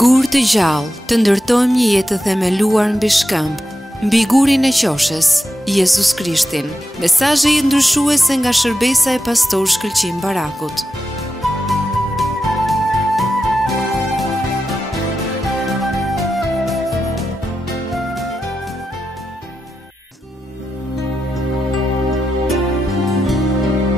Gurë të gjallë, të ndërtojmë një jetë të themeluar mbi shkëmb, mbi gurin e qoshes, Jezus Krishtin. Mesazhe jetë ndryshuese nga shërbesa e pastor Shkëlqim Barakut.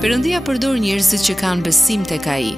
Perëndia përdor njerëzit që kanë besim tek ai.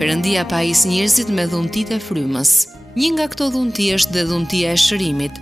Perëndia pajis njerëzit me dhuntitë e frymës. Një nga këto dhunti është dhe dhuntia e shërimit.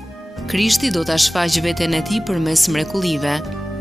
Krishti do ta shfaqë veten e tij përmes mrekullive.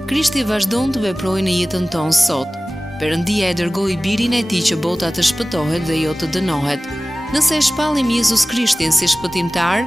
Krishti vazhdon të veprojë në jetën tonë sot. Perëndia e dërgoi birin e tij që bota të shpëtohet dhe jo të dënohet. Nëse e shpallim Jezus Krishtin si shpëtimtar,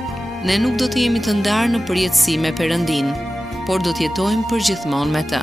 Ne nuk do të jemi të ndarë në përjetësi me Perëndinë, por do të jetojmë përgjithmonë me të.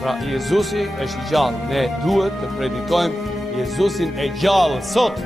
Pra Jezusi është i gjallë. Ne duhet të predikojmë Jezusin e gjallë sot.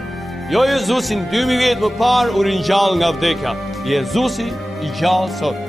Jo Jezusi 2000 vjet më parë u ringjall nga vdekja. Jezusi i gjallë sot.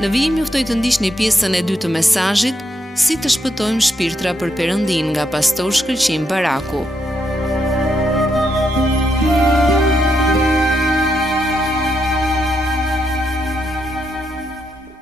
Në vijim ju ftoj të ndiqni pjesën e dytë të mesazhit Si të shpëtojmë shpirtra për Perëndinë nga Pastor Shkëlqim Baraku.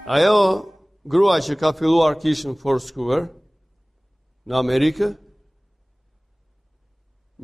Ajo grua që ka filluar kishën Foursquare në Amerikë,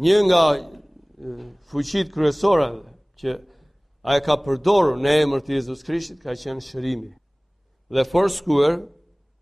një nga fuqitë kryesore që ajo e ka përdorur në emër të Jezus Krishtit ka qenë shërimi. Dhe Foursquare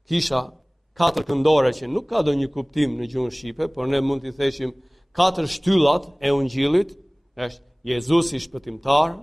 kisha katërkëndore që nuk ka ndonjë kuptim në gjuhën shqipe, por ne mund t'i thoshim katër shtyllat e ungjillit, është Jezusi shpëtimtar,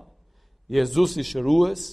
Jezusi shërues,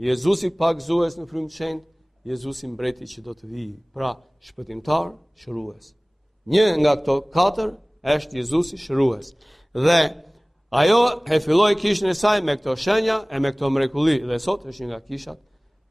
Jezusi pagëzues në Frymë të Shenjtë, Jezusi mbreti që do të vijë, pra shpëtimtar, shërues. Një nga këto katër është Jezusi shërues. Dhe ajo e filloi kishën e saj me këto shenja e me këto mrekulli, dhe sot është një nga kishat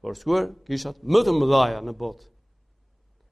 Foursquare kishat më të mëdha në botë.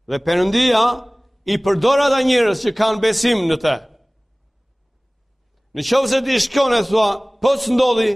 Dhe Perëndia i përdor ata njerëz që kanë besim në të. Në qoftë se ti shkon e thua, po s'ndodhi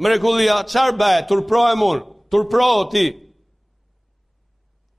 mrekullia, çfarë bëhet, turpërohem unë, turpërohu ti.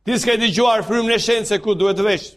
Ti s'ke dëgjuar Frymën e Shenjtë se ku duhet të vesh.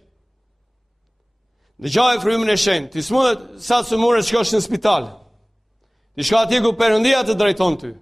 Dëgjoje Frymën e Shenjtë, ti s'mundet, sa të sëmurë, të shkosh në spital. Ti shko aty ku Perëndia të drejton ty.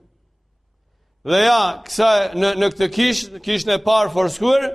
Dhe ja, kësa në, në këtë kish, kishën e parë forskuer,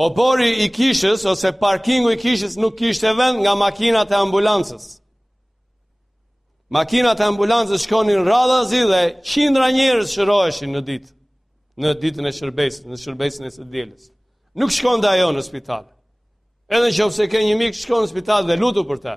oborri i kishës, ose parkingu i kishës nuk kishte vend nga makinat e ambulancës. Makinat e ambulancës shkonin radhazi dhe qindra njerëz shëroheshin në ditë, në ditën e shërbesës, në shërbesën e së dielës. Nuk shkonte ajo në spital. Edhe në qoftë se ke një mik, shko në spital dhe lutu për ta.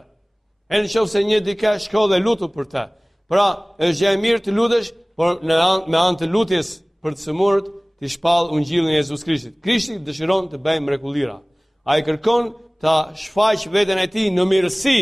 E në qoftë se njeh dikë shko dhe lutu për ta. Pra, është gjë e mirë të lutesh, por në an, me anë të lutjes për të sëmurët, t'i shpallësh ungjillin e Jezus Krishtit. Krishti dëshiron të bëjë mrekullira. Ai kërkon të shfaqë veten e tij në mirësi.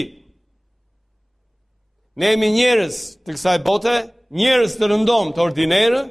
Ne jemi njerëz të kësaj bote, njerëz të rëndomtë, ordinerë,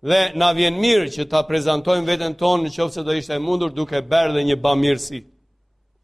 dhe na vjen mirë që ta prezantojmë veten tonë në qoftë se do ishte e mundur duke bërë dhe një bamirësi.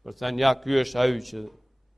Për të thënë ja ky është ai që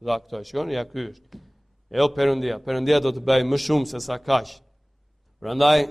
dha këto shkon, ja ky është. E jo Perëndia, Perëndia do të bëjë më shumë se sa kaq. Prandaj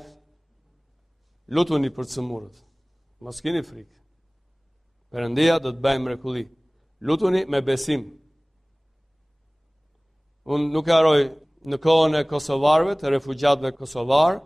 lutuni për të sëmurët. Mos keni frikë. Perëndia do të bëjë mrekulli. Lutuni me besim. Unë nuk e harroj në kohën e kosovarëve, të refugjatëve kosovarë,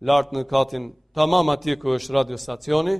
lart në katin tamam atje ku është radiostacioni,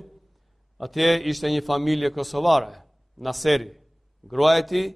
atje ishte një familje kosovare, Naseri, gruaja e tij,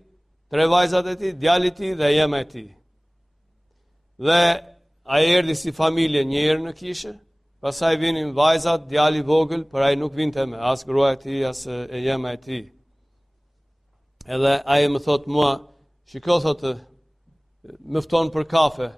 tre vajzat e tij, djali i tij dhe e ëma e tij. Dhe ai erdhi si familje njëherë në kishë, pastaj vinin vajzat, djali i vogël, por ai nuk vinte më, as gruaja e tij, as e ëma e tij. Edhe ai më thotë mua, shiko thotë, më fton për kafe,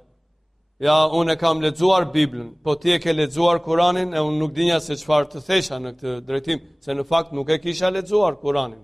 Ja, unë e kam lexuar Biblën, po ti e ke lexuar Kur'anin e unë nuk dinja se çfarë të thosha në këtë drejtim, se në fakt nuk e kisha lexuar Kur'anin.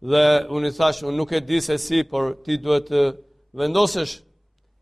Dhe unë i thashë, unë nuk e di se si, por ti duhet të vendosësh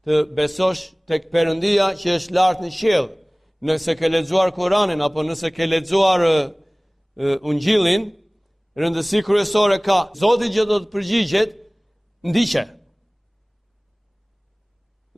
të besosh tek Perëndia që është lart në qiell. Nëse ke lexuar Kur'anin apo nëse ke lexuar Ungjillin, rëndësi kryesore ka Zoti që do të përgjigjet ndiqe.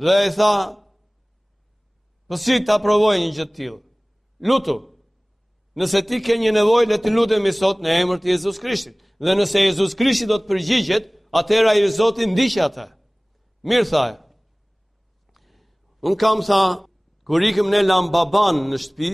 Dhe ai tha, po si ta provoj një gjë të tillë? Lutu. Nëse ti ke një nevojë, le të lutemi sot në emër të Jezus Krishtit. Dhe nëse Jezus Krishti do të përgjigjet, atëherë ai Zoti ndiqe atë. Mirë tha. Unë kam tha, kur ikëm ne lamë baban në shtëpi,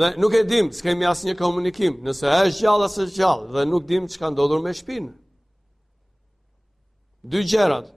dhe nuk e dimë, s'kemi asnjë komunikim, nëse është gjallë a s'është gjallë, dhe nuk dimë ç'ka ndodhur me shpinë. Dy gjërat.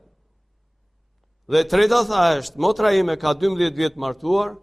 Dhe e treta tha është, motra ime ka 12 vjet martuar,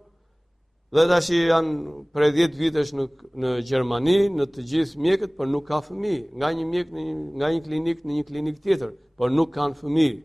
dhe tashi janë prej 10 vitesh në, në Gjermani, në të gjithë mjekët, por nuk ka fëmijë, nga një mjek në një, nga një klinikë në një klinikë tjetër, por nuk kanë fëmijë,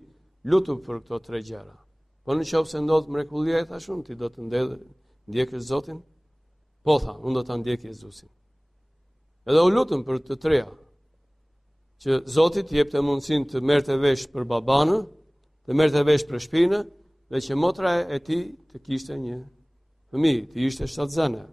lutu për këto tre gjëra. Po në qoftë se ndodh mrekullia, i thashë unë, ti do të ndjekë, ndjekësh Zotin? Po tha, unë do ta ndjek Jezusin. Edhe u lutëm për të treja, që Zoti t'i jepte mundësinë të merrte vesh për babanë, të merrte vesh për shpinë, dhe që motra e tij të kishte një fëmijë, të ishte shtatzënë.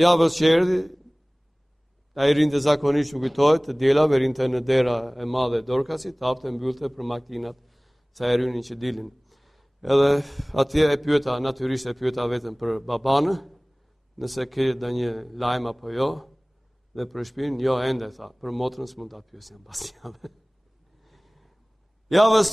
Javës që erdhi, ai rrinte zakonisht, u kujtohet, të dielave rrinte në dera e madhe e Dorkasit, të hapte, mbyllte për makinat, sa herë hynin dhe dilnin. Edhe atje e pyeta, naturisht e pyeta vetëm për babanë, nëse ke ndonjë lajm apo jo, dhe për shpinë, jo ende, tha, për motrën s'mund ta pyesnja pas një jave. Javës,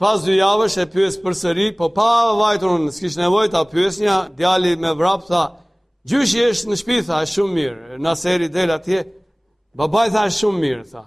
pas dy javësh e pyes përsëri, po pa vajtur unë, s'kish nevojë ta pyesnja, djali me vrap, tha, gjyshi është në shpi, tha, shumë mirë, Naseri del atje, babai, tha, është shumë mirë, tha,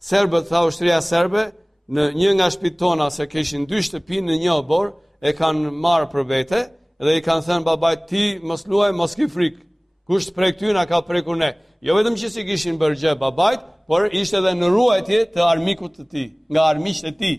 Serbët, tha ushtria serbe, në një nga shpitë tona, se kishin dy shtëpi në një oborr, e kanë marrë për vete, dhe i kanë thënë babait, ti mos luaj, mos ki frikë, kush të prek ty na ka prekur ne. Jo vetëm që s'i kishin bërë gjë babait, por ishte edhe në ruajtje të armikut të tij, nga armiqtë e tij.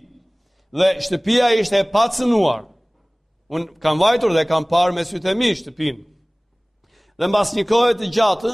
Dhe shtëpia ishte e pacenuar. Unë kam vajtur dhe e kam parë me sytë e mi shtëpinë. Dhe mbas një kohe të gjatë,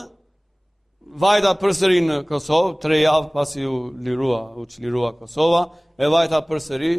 vajta përsëri në Kosovë, tre javë pasi u lirua, u çlirua Kosova, e vajta përsëri,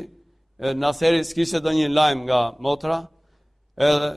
Naseri s'kishte ndonjë lajm nga motra, edhe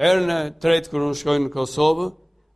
herën e tretë kur unë shkoj në Kosovë,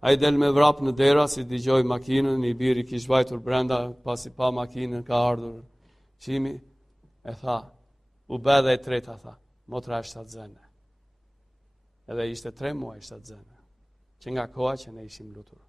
ai del me vrap në dera, si dëgjoi makinën, i biri kish vajtur brenda, pasi pa makinën ka ardhur Qimi, e tha, u bë dhe e treta, tha, motra është shtatzënë. Edhe ishte tre muaj shtatzënë, që nga koha që ne kishim lutur.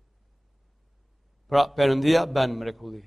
Pra, Perëndia bën mrekulli,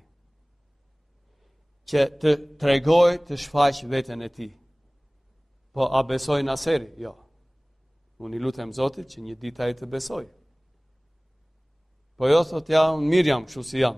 që të tregojë, të shfaqë veten e tij. Po, a besoi Naseri? Jo. Unë i lutem Zotit që një ditë ai të besojë. Po jo, thotë, ja, unë mirë jam, kështu si jam,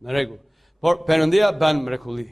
në rregull. Por, Perëndia bën mrekulli,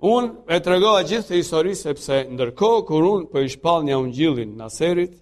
Unë e tregova gjithë këtë histori sepse ndërkohë kur unë po i shpallnja ungjillin Naserit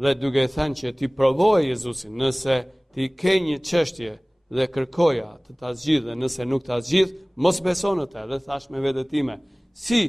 dhe duke i thënë që ti provoje Jezusin nëse ti ke një çështje dhe kërkoja të ta zgjidhë dhe nëse nuk ta zgjidh, mos beso në të dhe thashë me veten time, si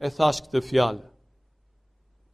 e thashë këtë fjalë.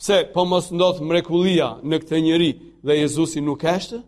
Pse, po mos ndodhë mrekullia në këtë njeri dhe Jezusi nuk është,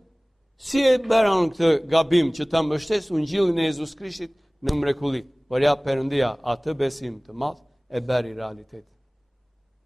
Si e bëra unë këtë gabim që ta mbështes ungjillin e Jezus Krishtit në mrekulli? Por ja Perëndia atë besim të madh e bëri realitet.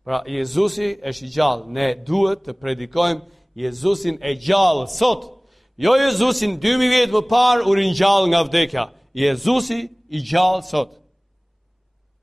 Pra Jezusi është i gjallë, ne duhet të predikojmë Jezusin e gjallë sot. Jo Jezusin 2000 vjet më parë u ringjall nga vdekja. Jezusi i gjallë sot.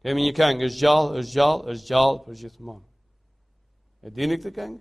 Kemi një këngë, është gjallë, është gjallë, është gjallë përgjithmonë. E dini këtë këngë?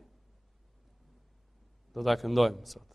Do ta këndojmë sot.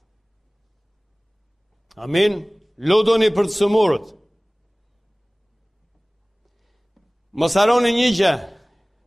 Amin. Lutuni për të sëmurët. Mos harroni një gjë.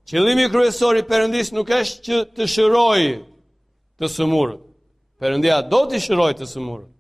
Qëllimi kryesor i Perëndisë nuk është që të shërojë të sëmurët. Perëndia do t'i shërojë të sëmurët.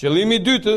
Qëllimi i dytë,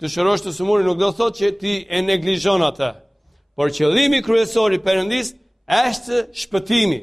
të shërosh të sëmurin nuk do të thotë që ti e neglizhon atë. Por qëllimi kryesor i Perëndisë është shpëtimi.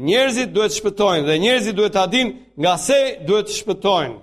Njerëzit duhet të shpëtojnë dhe njerëzit duhet ta dinë nga se duhet të shpëtojnë.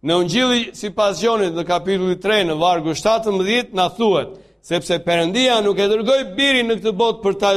Në Ungjilli sipas Gjonit në kapitullin 3 në vargun 17 na thuhet, sepse Perëndia nuk e dërgoi birin në këtë botë për ta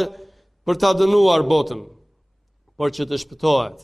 për ta dënuar botën, por që të shpëtohet.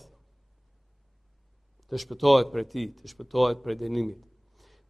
të shpëtohet prej tij, të shpëtohet prej dënimit.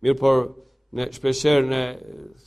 Mirëpo ne shpeshherë ne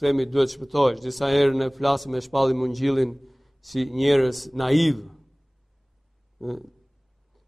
themi duhet të shpëtohesh, disa herë ne flasim e shpallim ungjillin si njerëz naivë.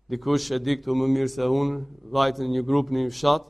Dikush e di këtu më mirë se unë, vajtën një grup në një fshat,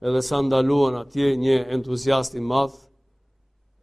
edhe sa ndaluan atje një entuziast i madh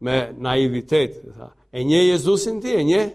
me naivitet, tha. E njeh Jezusin ti, e njeh?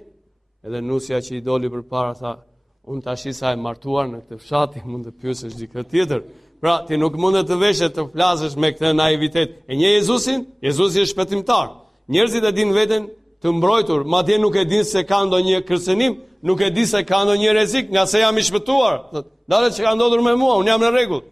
Edhe nusja që i doli përpara tha, unë tash sa jam martuar në këtë fshat, mund të pyesësh dikë tjetër. Pra, ti nuk mund të vesh e të flasësh me këtë naivitet. E njeh Jezusin, Jezusi është shpëtimtar. Njerëzit e dinë veten të mbrojtur, madje nuk e dinë se ka ndonjë kërcënim, nuk e dinë se ka ndonjë rrezik, nga se jam i shpëtuar. Dale, ç'ka ndodhur me mua, unë jam në rregull.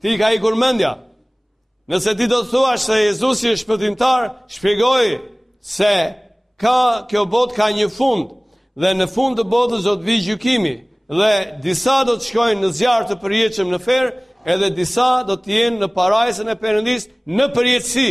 Ty të ka ikur mendja. Nëse ti do të thuash se Jezusi është shpëtimtar, shpjegoji se ka kjo botë ka një fund dhe në fund të botës do të vijë gjykimi dhe disa do të shkojnë në zjarr të përjetshëm në ferr, edhe disa do të jenë në parajsën e Perëndisë në përjetësi.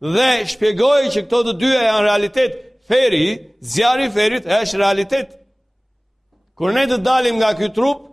Dhe shpjegoji që këto të dyja janë realitet. Ferri, zjarri i ferrit është realitet. Kur ne të dalim nga ky trup,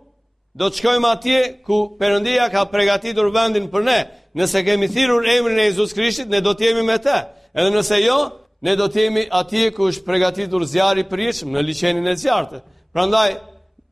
Do të shkojmë atje ku Perëndia ka përgatitur vendin për ne. Nëse kemi thirrur emrin e Jezus Krishtit, ne do të jemi me të. Edhe nëse jo, ne do të jemi atje ku është përgatitur zjarri i përjetshëm në liqenin e zjarrtë. Prandaj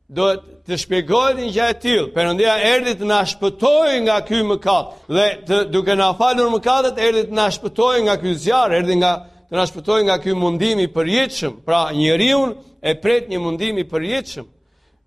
duhet të shpjegohet një gjë e tillë. Perëndia erdhi të na shpëtojë nga ky mëkat dhe të, duke na falur mëkatet erdhi të na shpëtojë nga ky zjarr, erdhi nga të na shpëtojë nga ky mundim i përjetshëm. Pra, njeriun e pret një mundim i përjetshëm.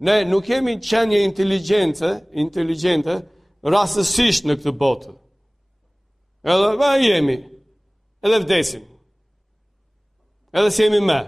Ne nuk jemi qenje inteligjente, inteligjente, rastësisht në këtë botë. Edhe jemi, edhe vdesim. Edhe s'jemi më.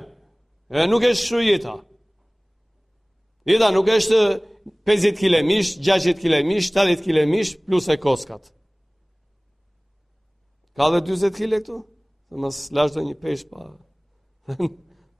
E nuk është kështu jeta. Jeta nuk është 50 kile mish, 60 kile mish, 70 kile mish, plus dhe koskat. Ka dhe 20 kile këtu? Dhe mos lashtë dhe një peshë,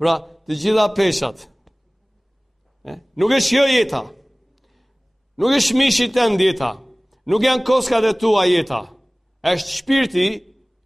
pra, të gjitha peshat. Nuk është kjo jeta. Nuk është mishi tënd jeta. Nuk janë koskat e tua jeta. Është shpirti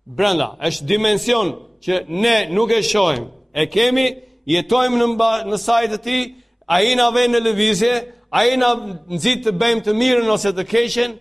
brenda. Është dimension që ne nuk e shohim. E kemi, jetojmë në, mba, në sajë të tij, ai na vë në lëvizje, ai na nxit të bëjmë të mirën ose të keqen,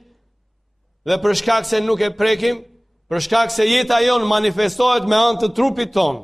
dhe për shkak se nuk e prekim, për shkak se jeta jonë manifestohet me anë të trupit tonë.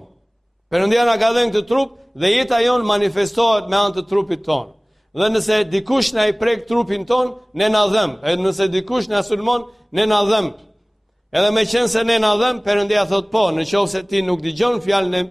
Perëndia na ka dhënë këtë trup dhe jeta jonë manifestohet me anë të trupit tonë. Dhe nëse dikush na i prek trupin tonë, ne na dhëmb. E nëse dikush na sulmon, ne na dhëmb. Edhe meqenëse ne na dhëmb, Perëndia thotë po, në qoftë se ti nuk dëgjon fjalën e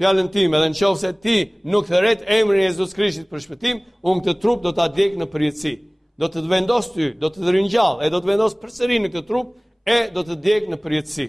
fjalën time dhe në qoftë se ti nuk thërret emrin e Jezus Krishtit për shpëtim, unë këtë trup do ta djeg në përjetësi. Do të të vendos ty, do të të ringjall, e do të vendos përsëri në këtë trup e do të djeg në përjetësi.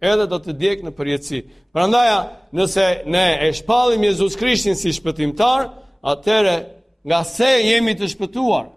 edhe do të djeg në përjetësi. Prandaj, a, nëse ne e shpallim Jezus Krishtin si shpëtimtar, atëherë nga se jemi të shpëtuar.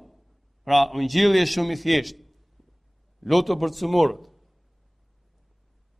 Pra, ungjilli është shumë i thjeshtë. Lutu për të sëmurët.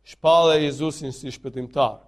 Shpalle Jezusin si shpëtimtar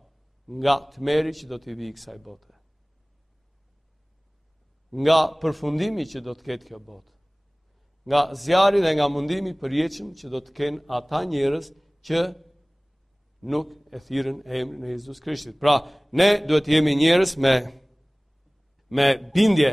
nga tmerri që do t'i vijë kësaj bote. Nga përfundimi që do të ketë kjo botë. nga zjarri dhe nga mundimi i përjetshëm që do të kenë ata njerëz që nuk e thirrën emrin e Jezus Krishtit. Pra, ne duhet të jemi njerëz me, me bindje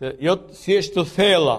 të jo thjesht të thella,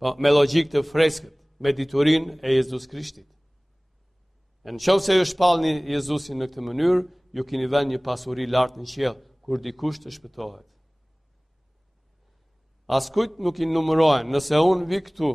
po, me logjikë të freskët, me diturinë e Jezus Krishtit. E në qoftë se ju shpallni Jezusin në këtë mënyrë, ju kini vënë një pasuri lart në qiell, kur dikush të shpëtohet. Askujt nuk i numërohen, nëse unë vij këtu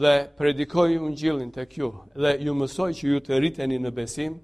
dhe predikoj ungjillin tek ju dhe ju mësoj që ju të rriteni në besim,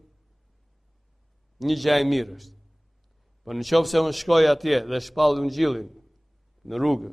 një gjë e mirë është. Po, po në qoftë se unë shkoj atje dhe shpall ungjillin në rrugë,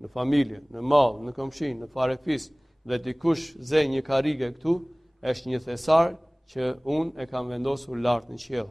në familje, në mall, në komshinj, në farefis dhe dikush zë një karrige këtu, është një thesar që unë e kam vendosur lart në qiell.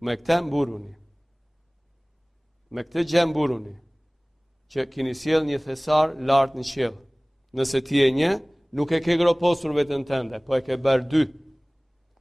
Me këtë mburruni. Me këtë gjë mburuni që kini sjell një thesar lart në qiell. Nëse ti je një, nuk e ke groposur veten tënde, po e ke bërë dy.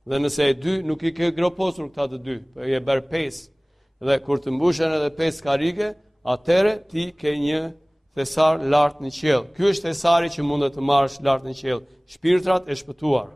Dhe nëse je dy, nuk i ke groposur këta të dy, po e ke bërë pesë. Dhe kur të mbushen edhe pesë karrige, atëherë ti ke një thesar lart në qiell. Ky është thesari që mund të marrësh lart në qiell, shpirtrat e shpëtuar.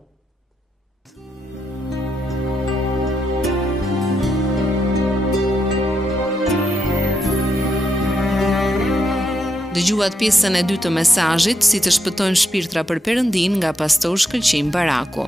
Dëgjuat pjesën e dytë të mesazhit si të shpëtojmë shpirtra për Perëndinë nga pastor Shkëlqim Baraku.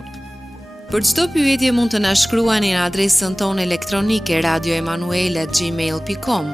Për çdo pyetje mund të na shkruani në adresën tonë elektronike radioemanuel@gmail.com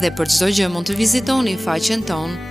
dhe për çdo gjë mund të vizitoni faqen tonë